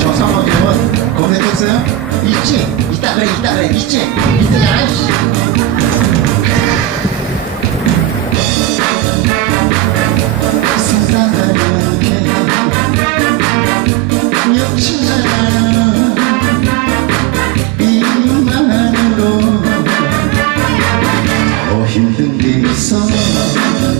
정상박형은 검색했어요? 있지? 있다 그래 있다 그래 있지? 있으잖아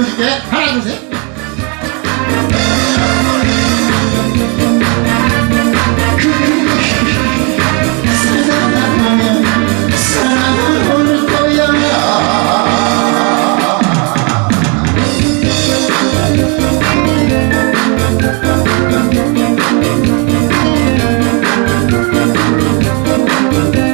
보여줄게. 하나, 둘, 셋.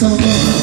so.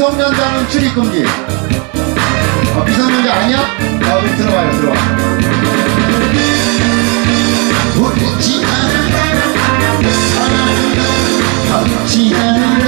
미성년자는 출입금지 아, 비성년자 아니야? 아, 우리 들어와요 들어와. 웃지 않아. 사랑은 웃지 않아.